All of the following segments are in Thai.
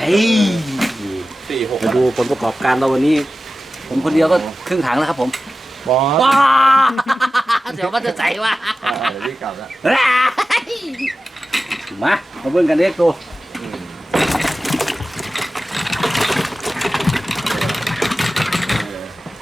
เฮ้ยสี่หกมาดูผลประกอบการเราวันนี้ ผมคนเดียวก็ครึ่งถังแล้วครับผมบอสว้าเดี๋ยวมันจะใส่ว่าอ่าเดี๋ยวพี่กลับแล้วมามาเบิ่งกันเด็กตัวอืม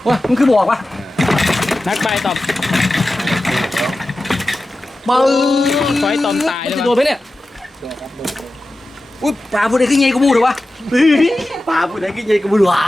ว้ามันคือบอกวะนักใบตอบมาไฟตอมตายเลยจะวะโดนไหมเนี่ย อุ้ยปลาผู้ใดขึ้นใหญ่กูมูเถอะวะปลาผู้ใดขึ้นใหญ่กูมูวะ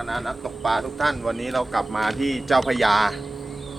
านานักตกปลาทุกท่าน วันนี้เรากลับมาที่เจ้าพระยา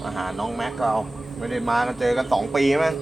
มาหาน้องแม็กเราไม่ได้มากันเจอกันสองปีมั้ง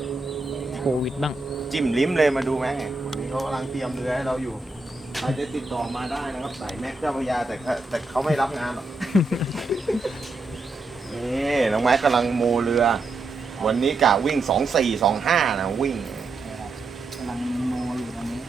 โควิดบ้าง จิ้มลิ้มเลยมาดูแม็กเนี่ยวันนี้เขากำลังเตรียมเรือให้เราอยู่ใครจะติดต่อมาได้นะครับสายแม็กเจ้าพระยาแต่เขาแต่เขาไม่รับงานหรอก นี่น้องแม็กกำลังโมเรือ วันนี้กะวิ่งสองสี่สองห้านะวิ่ง กำลังโมอยู่ตอนนี้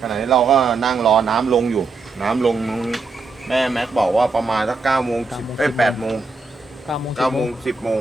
ขณะนี้เราก็นั่งรอน้ำลงอยู่ น้ำลง แม่แม็กบอกว่าประมาณสักเก้าโมงสิบเอ้ยแปดโมงเก้าโมงสิเก้าบโมโมงงสิบโมง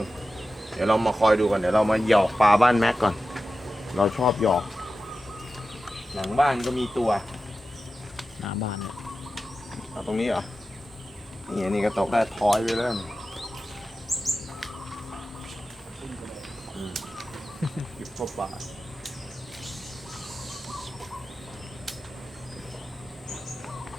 เดี๋ยวเรามาคอยดูกันเดี๋ยวเรามาหยอกปลาบ้านแม็กก่อน เราชอบหยอก หลังบ้านก็มีตัวหน้าบ้านเนี่ยเอาตรงนี้เหรอ นี่อันนี่ก็ตกได้ทอยไปแล้วอืมหยิบเข้าปาก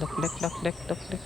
ดอกเล็กดอกเล็กดอกเล็ก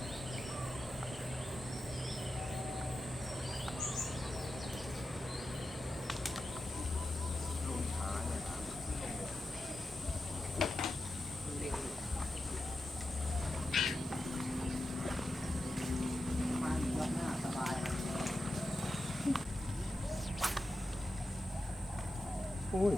อุ้ย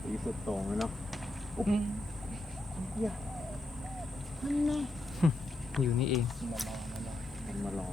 สีสุดโต่งเลยเนาะ อยู่นี่เอง มันมารอ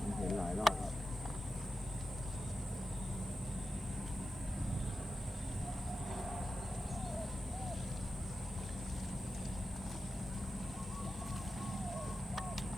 มันเห็นหลายรอบแล้ว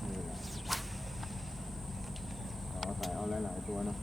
นี่แหละเอาใส่เอา หลายๆตัวเนาะ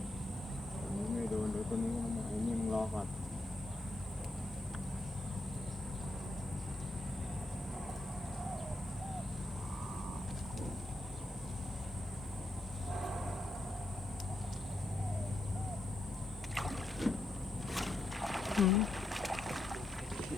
ตัวนี้ไม่โดนเดี๋ยวตัวนี้ก็มาไอ้นี่มึงรอก่อน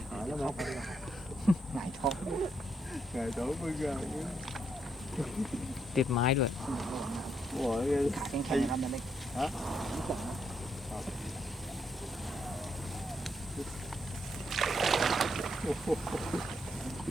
หาแล้วมาหงายท้องไงตัวมึงอะติดไม้ด้วย หัวเลยขาแข็งๆครับนั่นเล็กฮะ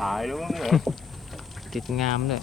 ตายแล้วมั้งเหรอติดงามด้วย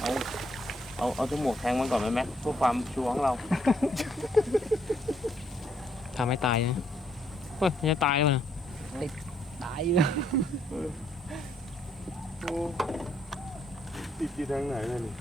เอาเอาจมูกแทงมันก่อนไหมแม็กเพื่อความชัวร์ของเราทำให้ตายนะเฮ้ยมันจะตายแล้วนะตายเลยโอ้ ติดอยู่ทางไหนล่ะนี่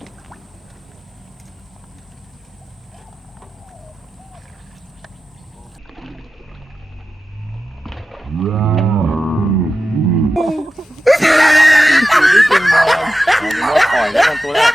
ปล่อยแล้วมันตัวแรก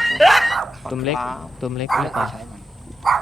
ตัวเล็กตัวเล็กไม่ไม่ได้ตายใช้มัน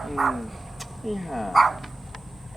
อืมนี่ห่า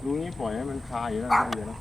รู้งี้ปล่อยให้มันคาอยู่แล้วนะเดี๋ยวนะ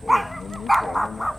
โอ้ยมันนี้สวยเลยนะ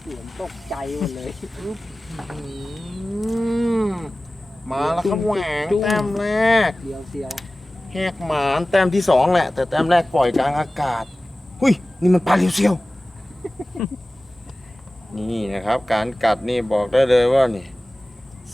เสียงตกใจหมดเลยมาแล้วครับแหวงแต้มแรกเดียวเสียวแหกหมานแต้มที่สองแหละ แต่แต้มแรกปล่อยกลางอากาศ หุยนี่มันปลาเรียวเซียว นี่นะครับ การกัดนี่บอกได้เลยว่านี่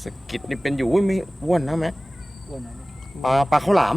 สกิดนี่เป็นอยู่อุ้ยไม่อ้วนนะแม็กอ้วนนะปลาปลาข้าวหลาม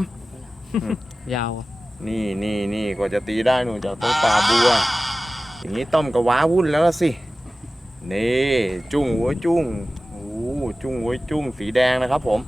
ยาวอะ นี่นี่นี่กว่าจะตีได้หนูจากต้นปลาบัว อย่างนี้ต้อมกับว้าวุ่นแล้วล่ะสิ นี่จุ้งหัวจุ้งโอ้โหจุ้งหัวจุ้งสีแดงนะครับผม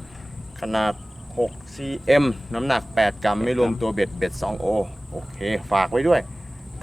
ขนาด 6 cm น้ำหนัก 8 กรัมไม่รวมตัวเบ็ดเบ็ด 2 โอ โอเค ฝากไว้ด้วย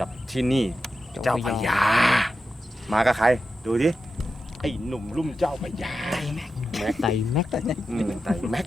กับที่นี่เจ้าพระยามากับใคร ดูดิ ไอ้หนุ่มลุ่มเจ้าพระยาแม็กไตแม็กอืมไต่แม็ก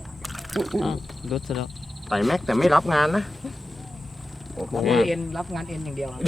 อุ๊ยอุ๊ยอ้าวรถซะแล้วไต่แม็กแต่ไม่รับงานนะ โอบอกเคว่าเอ็นรับงานเอ็นอย่างเดียวครับ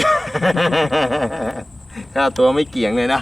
ค่าตัวไม่เกี่ยงเลยนะ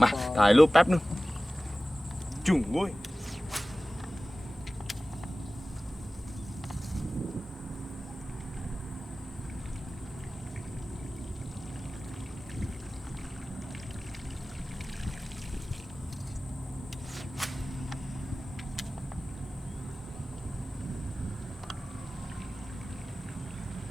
มา ถ่ายรูปแป๊บนึง จุ่งเว้ย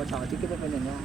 พอเสาร์อาทิตย์ก็จะเป็นอย่างนี้ย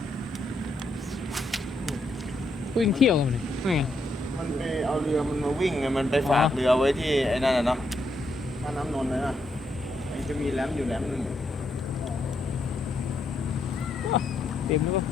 วิ่งเที่ยวกันเลยนี่ไงมันไปเอาเรือมันมาวิ่งไงมันไปฝากเรือไว้ที่ไอ้นั่นน่ะเนาะท่าน้ำนนท์เลยนะไอ้จะมีแหลมอยู่แหลมหนึ่งเต็มหรือเปล่า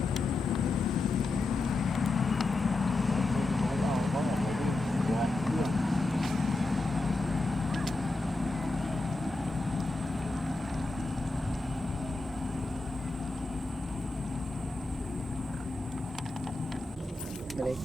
เล็ก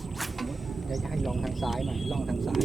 เดี๋ยวจะให้ลองทางซ้ายหน่อยลองทางซ้าย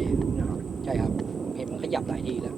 ใช่ครับ เห็นมันขยับหลายทีแล้ว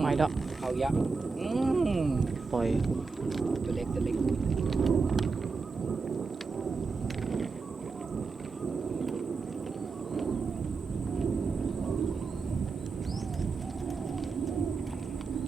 ไม่ดอกเอายักษ์อืมปล่อยตัวเล็กตัวเล็ก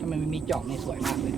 ทำไมมันมีจอกในสวยมากเลย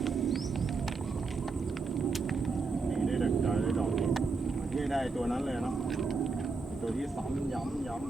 นี่ได้ดักใจได้ดอกนี้ที่ได้ตัวนั้นเลยเนาะ ตัวที่ซ้ำ ย้ำย้ำ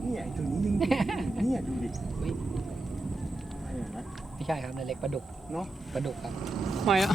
เนี่ยไอ้ตัวนี้ยิงเนี่ยดูดิเฮ้ยอะไรอย่างนั้นไม่ใช่ครับในเล็กปลาดุกเนอะ ปลาดุกครับไม่อะ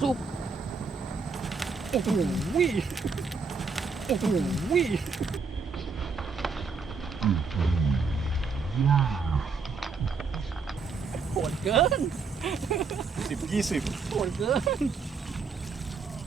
ซุปโอ้โหโอ้โห โหดเกินสิบยี่สิบโหดเกิน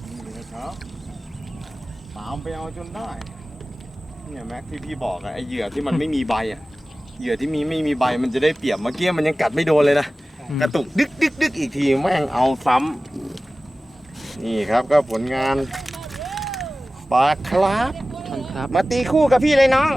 นี่เลยครับตามไปเอาจนได้เนี่ยแม็กที่พี่บอกอะไอเหยื่อที่มันไม่มีใบอะเหยื่อที่มีไม่มีใบมันจะได้เปรียบเมื่อกี้มันยังกัดไม่โดนเลยนะอืมกระตุกดึกดึกดึกอีกทีแม่งเอาซ้ำนี่ครับก็ผลงานปลาครับ ท่านครับ มาตีคู่กับพี่เลยน้อง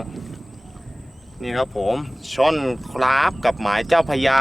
นี่ครับผมช่อนครับกับหมายเจ้าพญา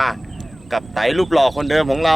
กับไตรูปหล่อคนเดิมของเรา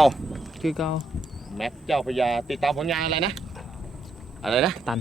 คือเกาแม็กเจ้าพระยาติดตามผลงานอะไรนะ อะไรนะตัน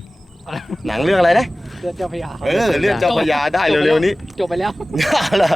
หนังเรื่องอะไรนะเลือดเจ้าพระยาเออเรื่องเจ้าพระยาได้เร็วๆนี้จบไปแล้วเอาล่ะ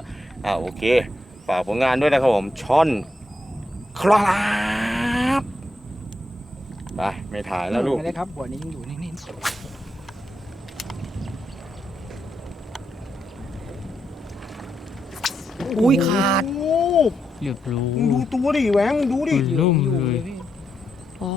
อ่าโอเคฝากผลงานด้วยนะครับผมช่อนครับไปไม่ถ่ายแล้วลูก ไม่ได้ครับหัวนี้ยังอยู่นิ่ง อุ้ยขาด โอ้เรียบร้อมึงดูยตัวดิแหวงมึงดูดิอืๆลุ่มอยู่เลยพี่ป๊อ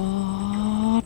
ด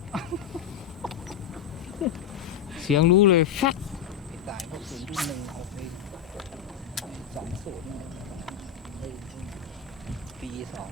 เสียงรู้เลยฟักติดสายพวกศูนย์จุดหนึ่งหกเลยสองศูนย์ปีสอง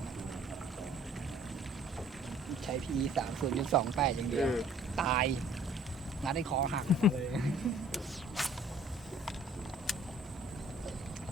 ใช้พีสามศูนย์จุดสองแปดอย่างเดียว ตาย งัดได้คอหักเลย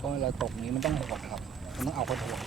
เพราะเราตกนี้มันต้องหดครับ มันต้องเอากระโถน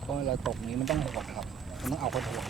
เพราะเราตกนี้มันต้องหดครับ มันต้องเอากระโถน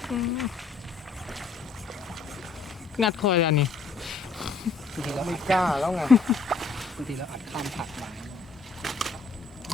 งัดคอยอันนี้บางทีเราไม่อัดกล้าแล้วไงบางทีเราอัดข้ามผักมา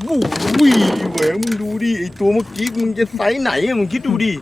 โอ้ยแหวงมึงดูดิไอตัวเมื่อกี้มึงจะไซส์ไหนอะมึงคิดดูดิ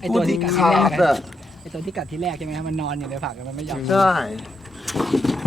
ไอตัวที่กัดที่ขาแรกดอะอะไอตัวที่กัดที่แรกใช่ไหมครับมันนอนอยู่ในผักอะมันไม่ยอมใช่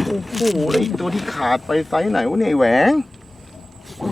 โอ้โหแล้วไอตัวที่ขาดไปไซส์ไหนวะเนี่ยไอ้แหวง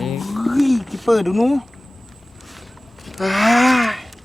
นี่เฮ้ยกิปเปอร์ดูนู้อ่า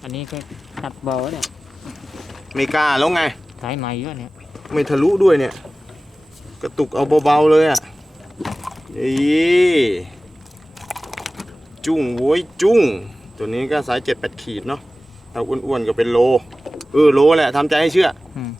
อันนี้ก็กัดเบาเนี่ยไม่กล้าแล้วไงสายไหมเยอะเนี่ยไม่ทะลุด้วยเนี่ย กระตุกเอาเบาๆเลยอะ นี่จุ้งโว้ยจุ้ง ตัวนี้ก็สายเจ็ดแปดขีดเนาะถ้าอ้วนๆก็เป็นโล เออโลแหละทำใจให้เชื่ออืม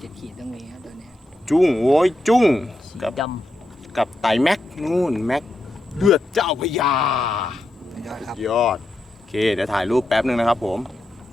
เจ็ดขีดตรงนี้ครับตัวเนี้ยจุ้งโว้ยจุ้งสีครับดกับไตแม็กนู่นแม็กเลือดเจ้าพระยาสุดยอดครับ ยอด โอเค เดี๋ยวถ่ายรูปแป๊บหนึ่งนะครับผม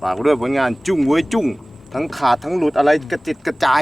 ฝากไว้ด้วยผลงานจุ้งเว้ยจุ้ง ทั้งขาดทั้งหลุดอะไรกระจิตกระจาย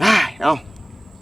ได้เอา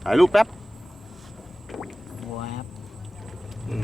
ถ่ายรูปแป๊บำแวบ อื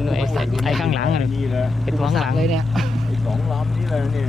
ม ไอ้หน่วยไอ้สัตว์ไอ้ข้างหลังอะนี่แหละไอ้ตัวข้างหลังเลยเนี่ยไอ้สองลำนี่แหละเนี่ย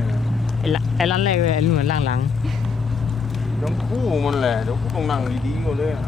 ไอ้ละไอ้ร้านแรกเลยไอ้หน่วยล่างหลังทั้งคู่มันแหละเดี๋ยวกูต้องนั่งดีๆก่อนเลยอะ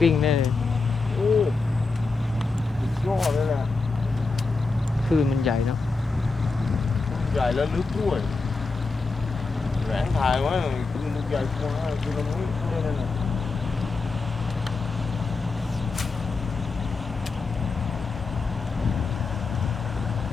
กลิ้งได้เลยโอ้สุดยอดเลยแหละคลื่นมันใหญ่เนาะใหญ่แล้วลึกด้วยแหวนถ่ายไว้คือมันใหญ่กว่าคือเราไม่ช่วยนั่นน่ะ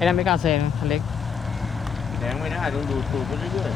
ไอ้นั่นไม่กล้าแซงคันเล็ก แดงไม่ได้ต้องดูดตูดไปเรื่อยๆ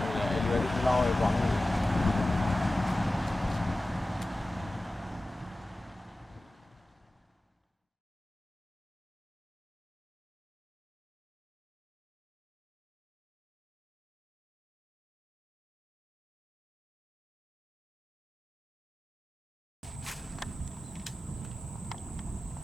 นี่แหละไอ้เรือที่เล่าให้ฟังนี่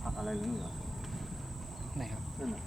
ผักอะไรเหลืองเหรอ ไหนครับ นั่นน่ะ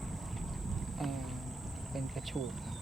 เออเป็นกระ ชูดครับ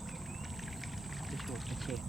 กระชูดกระเฉด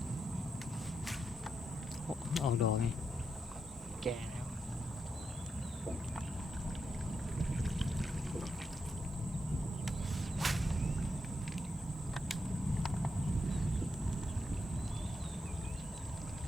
โอ้ออกดอกไงแก่แล้ว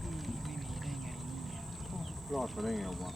อืมไม่มีได้ไงเนี่ยรอดมาได้ไงวะ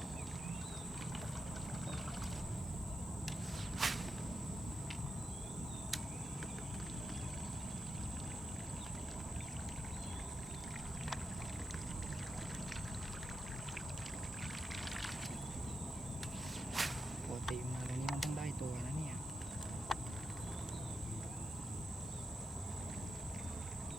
ปกติมาเลยนี่มันต้องได้ตัวนะเนี่ย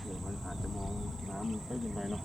เดี๋ยวมันอาจจะมอง น้ำมันไปยังไงเนาะ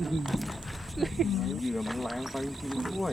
เหยื่อมันแรงไปจริงด้วย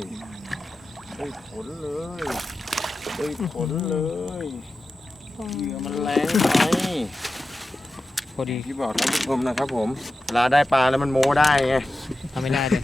ได้ผลเลยได้ผลเลยเหยื่อมันแรงไปพอดีที่บอกท่านผู้ชมนะครับผมเวลาได้ปลาแล้วมันโม้ได้ไงทำไม่ได้เลย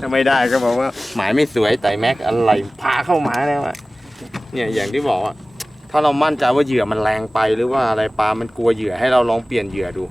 ถ้าไม่ได้ก็บอกว่าหมายไม่สวยแต่แม็กอะไรพาเข้าหมายแล้วอะเนี่ยอย่างที่บอกอะถ้าเรามั่นใจว่าเหยื่อมันแรงไปหรือว่าอะไรปลามันกลัวเหยื่อให้เราลองเปลี่ยนเหยื่อดู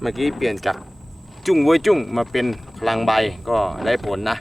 เมื่อกี้เปลี่ยนจาก จุ้งไว้ยจุ้งมาเป็นพลังใบก็ได้ผลนะ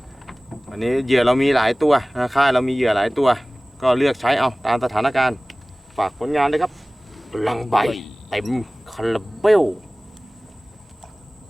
วันนี้เหยื่อเรามีหลายตัวนะค่ายเรามีเหยื่อหลายตัว ก็เลือกใช้เอาตามสถานการณ์ ฝากผลงานเลยครับพลังใบเต็มคาราเบล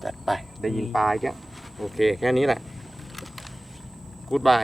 จัดไปได้ยินปลาอีกแล้วโอเค แค่นี้แหละกูดบาย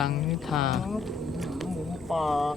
ลังนิทาหมูปาก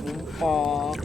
หมูปาก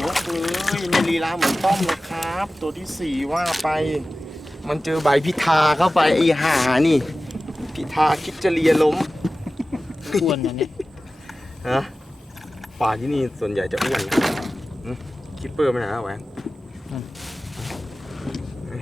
ยกเลยในลีลาเหมือนต้อมเลยครับ ตัวที่สี่ว่าไป มันเจอใบพิธาเข้าไปไอ้ห่านี่ พิธาคิดจะเลียล้มอ้วนอันนี้ฮะปลาที่นี่ส่วนใหญ่จะอ้วนนะหึคิปเปอร์ไปไหนแล้วแหวนเอ้ย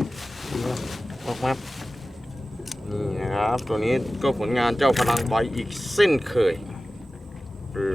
ออกมานี่นะ ครับ ตัวนี้ก็ผลงานเจ้าพลังใบอีกเส้นเคย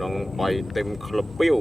ลงใบเต็มคาราเบล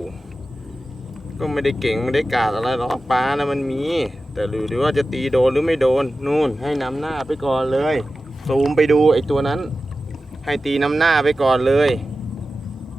ก็ไม่ได้เก่งไม่ได้กาดอะไรหรอกปลานะมันมี แต่ดูดิว่าจะตีโดนหรือไม่โดน นู่นให้นำหน้าไปก่อนเลย ซูมไปดูไอ้ตัวนั้น ให้ตีนำหน้าไปก่อนเลย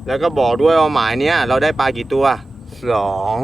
แล้วก็บอกด้วยว่าหมายเนี้ยเราได้ปลากี่ตัวสอง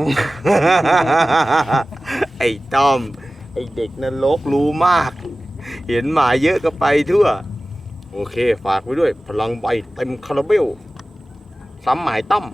ไอ้ต้อม ไอ้เด็กนรกรู้มาก เห็นหมายเยอะก็ไปทั่ว โอเค ฝากไว้ด้วย พลังใบเต็มคาราเบล ซ้ำหมายต้อม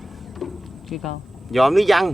ชื่อเขายอมหรือยัง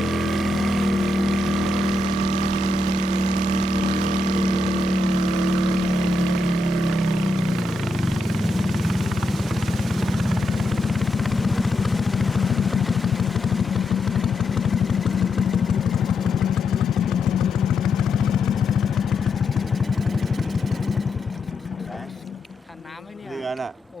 ทันน้ำไหมเนี่ย เรือน่ะ โอ้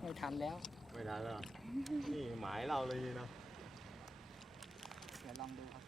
ไม่ทันแล้ว ไม่ทันแล้วนี่หมาย เราเลยนี่นะเดี๋ยวลองดูครับ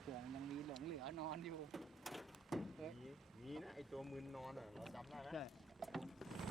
เผื่อยังมีหลงเหลือนอนอยู่มีมีนะไอตัวมึนนอนอะเราจำได้ไหมใช่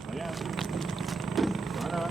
มายังมาแล้ว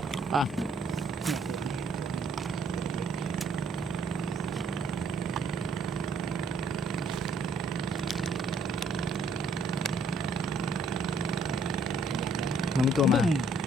มันมีตัวมาเอา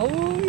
โอ้ย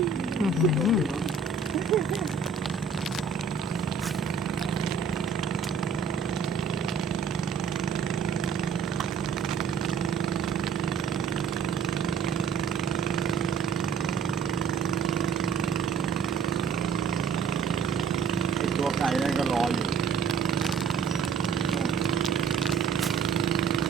ตัวไก่นั่นก็รออยู่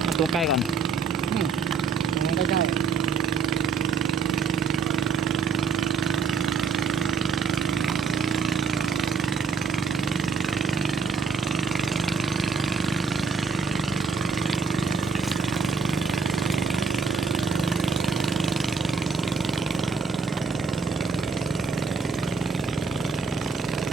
เอาตัวใกล้ก่อน ตรงนั้นก็ใช่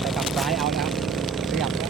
ไปกลับซ้ายเอานะขยับนะ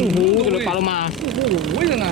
โอ้โหกระโดดปลาลงมา โอ้โหยังไง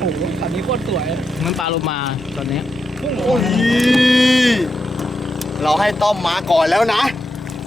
โอ้โหคันนี้โคตรสวยมันปลาลงมาตอนเนี้ยพุ่งออกโอ้มายรเราให้ต้อมมาก่อนแล้วนะ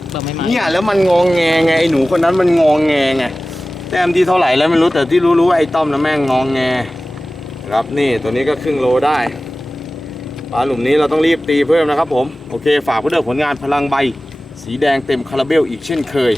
เปิดไม่มาเนี่ยแล้วมันงองแงไงไอ้หนูคนนั้นมันงองแงไงแต้มที่เท่าไหร่แล้วไม่รู้แต่ที่รู้ๆว่าไอ้ต้อมนะแม่งงองแงนะครับนี่ตัวนี้ก็ครึ่งโลได้ปลาหลุมนี้เราต้องรีบตีเพิ่มนะครับผมโอเคฝากเพื่อนผลงานพลังใบ สีแดงเต็มคาราเบลอีกเช่นเคย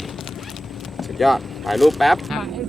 สุดยอดถ่ายรูปแป๊บ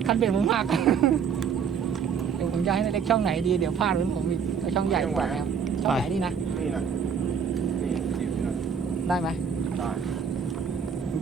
คันเบ็ดผมหักเดี๋ยว ผมจะให้ในเล็กช่องไหนดีเดี๋ยวพลาดเหมือนผมอีกเอาช่องใหญ่ดีกว่าไหมครับช่องไหนนี่นะนี่นะได้ไหมได้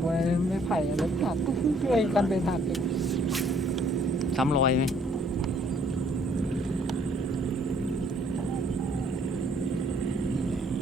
บนไม่ไผ่เล็กหักช่วยกันเป็นหักอีกซ้ำรอยไหม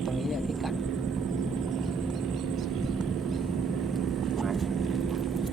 ตรงนี้เนี่ยที่กัด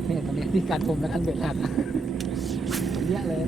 เนี่ยตรงนี้ที่กัดผมแล้วคันเบ็ดหักเยอะเลย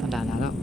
กระดาษแล้ว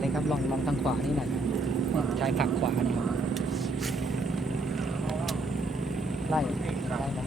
เลยครับลองลองทางขวานี่หน่อยเนี่ย ใช้ฝักขวาเนี่ยไล่ไล่ไป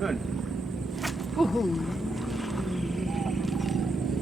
ขึ้นโอ้โห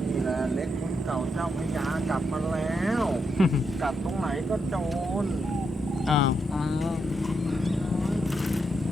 นี่แหละเล็กคนเก่าเจ้าพญากลับมาแล้ว กลับตรงไหนก็โจรอ้าวอ้าว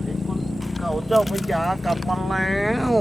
เล็กคนเก่าเจ้าพญากลับมาแล้ว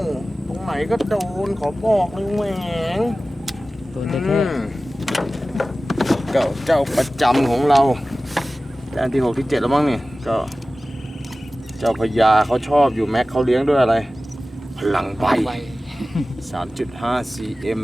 ตรงไหนก็โจรขอบอกเลยแหวง ตัวแท้อืมเก่าเจ้าประจำของเราแต่อันที่หกที่เจ็ดแล้วมั้งนี่ก็เจ้าพญาเขาชอบอยู่แม็กเขาเลี้ยงด้วยอะไร พลังใบไว3.5 cm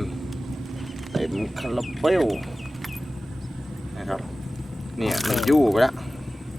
เต็มคาราเบลนะครับ เนี่ยมันยู่ไปแล้ว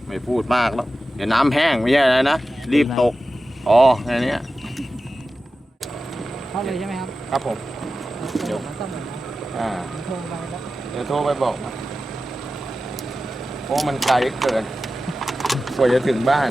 ไม่พูดมากแล้ว เดี๋ยวน้ำแห้งไม่ใช่อะไรนะ รีบตก อ๋อแค่เนี้ยเข้าเลยใช่ไหมครับ ครับผม เดี๋ยวมันต้ อ่า โทรไปแล้วเดี๋ยวโทรไปบอกนะเพราะมันไกลเกินกว่าจะถึงบ้าน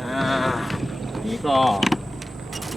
อ่านี่ก็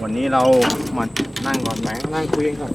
วันนี้เรามานั่งก่อนแม็กนั่งคุยกันก่อน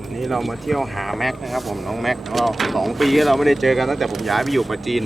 วันนี้เรามาเที่ยวหาแม็กนะครับ ผมน้องแม็กของเราสองปีที่เราไม่ได้เจอกันตั้งแต่ผมย้ายไปอยู่ปัจจีน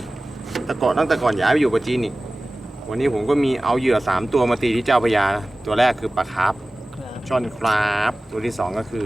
แต่ก่อนตั้งแต่ก่อนย้ายไปอยู่ปัจจีนอีก วันนี้ผมก็มีเอาเหยื่อสามตัวมาตีที่เจ้าพระยานะตัวแรกคือปลาคาร์ฟช่อนครับตัวที่ 2 ก็คือ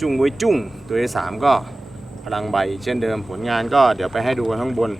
จุ้งไว้ยจุ้ง ตัวที่ 3 ก็พลังใบ เช่นเดิมผลงานก็เดี๋ยวไปให้ดูกันข้างบน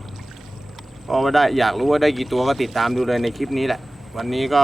เพราะว่าได้อยากรู้ว่าได้กี่ตัวก็ติดตามดูเลยในคลิปนี้แหละ วันนี้ก็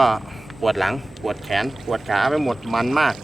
ปวดหลังปวดแขนปวดขาไปหมดมันมาก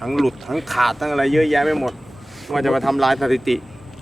ทั้งหลุดทั้งขาดทั้งอะไรเยอะแยะไปหมดว่าจะมาทำลายสถิติ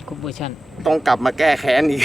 คุปเวอร์ชันต้องกลับมาแก้แค้นอีก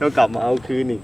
ต้องกลับมาเอาคืนอีก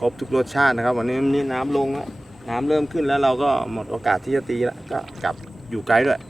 ครบทุกรสชาตินะครับ วันนี้นี่น้ำลงแล้วน้ำเริ่มขึ้นแล้วเราก็หมดโอกาสที่จะตีแล้วก็กลับอยู่ไกลด้วย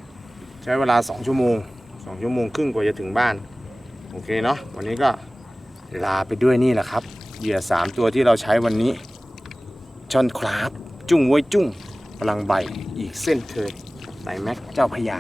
ใช้เวลา 2 ชั่วโมง 2 ชั่วโมงครึ่งกว่าจะถึงบ้าน โอเคเนาะวันนี้ก็ลาไปด้วยนี่แหละครับ เหยื่อ 3 ตัวที่เราใช้วันนี้ช่อนคราฟจุ้งไว้ยจุ้งพลังใบอีกเส้นเคยไต่แม็กเจ้าพญา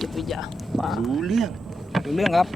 จิตวิทยาปลารู้เรื่องดูเรื่องครับ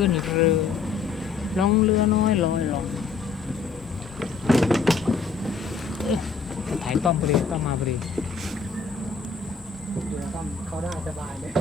ขึ้นเรือล่องเรือน้อยลอยลองเอ๊ะถ่ายต้อมพอดีต้อมมาพอดีเรือต้องเข้าได้สบายเลย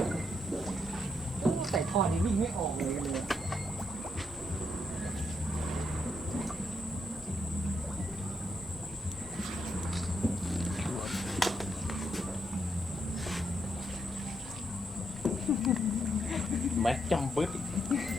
ใส่ท่อนี้วิ่งไม่ออกเลยเลยแม็กจำปึ๊ดตอนออก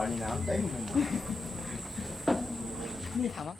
ไปนี่น้ำเต็มเลยนี่ถามว่า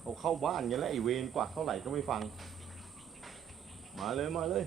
เขาเข้าบ้านกันแล้วไอเวนกว่าเท่าไหร่ก็ไม่ฟัง มาเลยมาเลย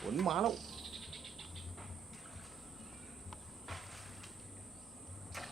ฝนมาแล้ว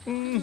อืม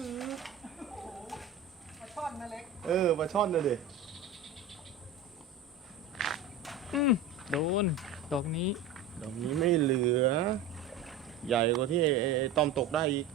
ช่อนนะเล็กเออปลาช่อนเลยดิอืมโดน ดอกนี้ ดอกนี้ไม่เหลือ ใหญ่กว่าที่ไอ้ไอ้ไอ้ต้อมตกได้อีก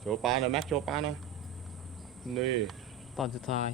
โชว์ปลาหน่อยแม็กโชว์ปลาหน่อยนี่ ตอนสุดท้าย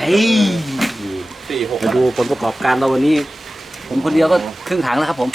เฮ้ยสี่หกมาดูผลประกอบการเราวันนี้ ผมคนเดียวก็ครึ่งถังแล้วครับผม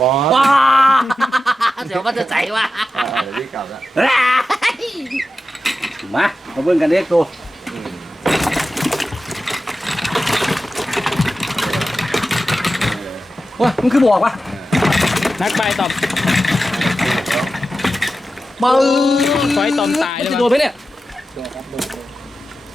บอสว้าเดี๋ยวก็จะใจว่า อ่าเดี๋ยวพี่กลับแล้ว มา มาเบิ่งกันเด็กตัว อืม ว้ามันคือบอกวะนักใบตอบบ้าไฟตอมตายแล้วจะวะโดนไหมเนี่ยโดนครับโดนโดน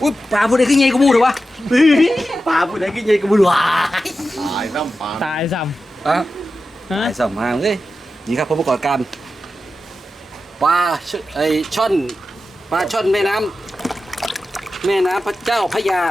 อุ้ยปลาผู้ใดขึ้นใหญ่กูมูดเหรอวะเฮ้ยปลาผู้ใดขึ้นใหญ่กูมูดวะตายน้ำปลาตายซ้อะำฮะไอ้สมหางเลยนี่ครับผลประกอบการปลาชไอ้ช่อนปลาช่อนแม่น้ำแม่น้ำพระเจ้าพระยา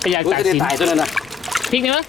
ไปอยากอุ้ยตัดจะได้สินตายตัวนั้นนะพริกนี่มั้ย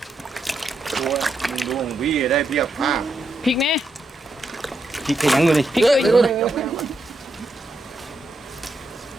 โอ้ยมึง ดูของพี่ได้เพียบผ้าพริกนี่พริกขยังอยู่นี่พริกเอ้ยเอ้ยเอ้ยเอ้ย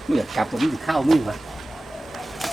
ไม่อยากกลับผมถึงข้าวมึงวะ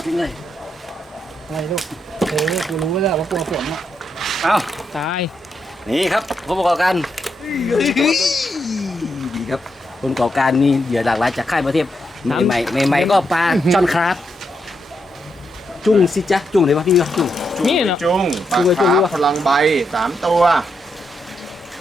พริกเลยอะไรลูกเออกูรู้แล้วว่ากลัวฝนอะเอ้าตาย นี่ครับผลประกอบการดีครับผลประกอบการมีเหยื่อหลากหลายจากค่ายประเทศใหม่ใหม่ๆก็ปลาจอนครับ จุ้งสิจ๊ะ จุ้งเลยวะพี่วะ จุ้งนี่เนาะจุ้งปลาจุ้งไว้จุ้งคาไว้ร์ฟพลังใบสามตัว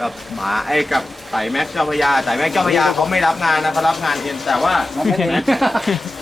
กับหมาไอ้กับไต่แม็กเจ้าพญาไต่แม็กเจ้าพญาเขาไม่รับงานนะเขารับงานเองแต่ว่า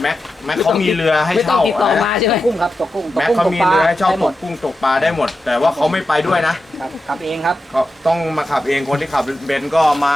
แม็กแม็กเขามีเรือให้ไม่ต้องเช่าติดต่อมาใช่ไหมกุ้งครับตกกุ้งตกแม็กกุ้งเขาตกมีปลาเรือให้เช่าได้หตมดกกุ้งตกปลาได้หมด แต่ว่าเขาไม่ไปด้วยนะครับขับเองครับเขาต้องมาขับเองคนที่ขับเบนซ์ก็มา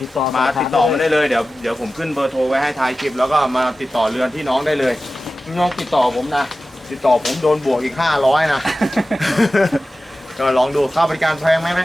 ติดต่อมาสบถติดต่อมาได้เลยเดี๋ยวเดี๋ยวผมขึ้นเบอร์โทรไว้ให้ท้ายคลิป แล้วก็มาติดต่อเรือนที่น้องได้เลยน้องติดต่อผมนะ ติดต่อผมโดนบวกอีกห้าร้อยนะ ก็ลองดูค่าบริการแพงไหมไหม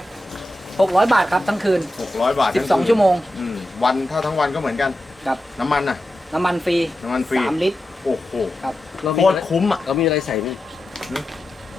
หกร้อยบาทครับทั้งคืน หกร้อยบาทสิบสองชั่วโมง อืมวันถ้าทั้งวันก็เหมือนกันครับ น้ำมันน่ะ น้ำมันฟรีน้ำมันฟรี สามลิตรโอ้โหครับเราโคมีตรคุ้มอะ เรามีอะไรใส่ไหม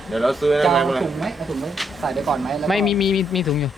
เดี๋ยวเราซื้อได้จะไหมเอาเมื่อไหร่ถุงไหมเอาถุงไหมใส่ไปก่อนไหมแล้วก็ไม่มีมีมีมีถุงอยู่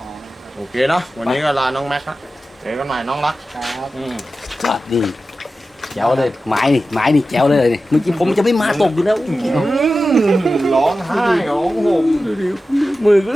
อ๋อโอเคเนาะวันนี้ก็ลาน้องแม็กซ์เจอกันใหม่น้องรักครับ อืมก็นี่แจ๋วเลยไม้นี่ไม้นี่แจ๋วเลยนี่เมื่อกี้ผมจะไม่มาตกอยู่แล้วร้องไห้ร้องห่มมือก็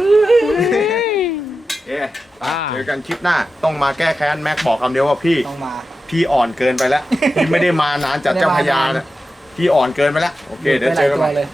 เอ๊ะอ่าเจอกันคลิปหน้าต้องมาแก้แค้นแม็กบอกคำเดียวว่าพี่ต้องมาพี่อ่อนเกินไปแล้วพี่ไม่ได้มานานจัดเจ้าพญานะพี่อ่อนเกินไปแล้วโอเคเดี๋ยวเจอกันใหม่เลย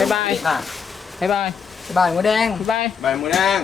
บ๊ายบายอะบ๊ายบายบ๊ายบายหมูแดงบ๊ายบายใบมือแดง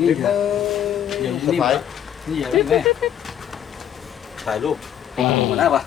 นี่เถอะลูกสะพ้ายนี่อย่างนี้แม่ถ่ายรูป มาได้ปะ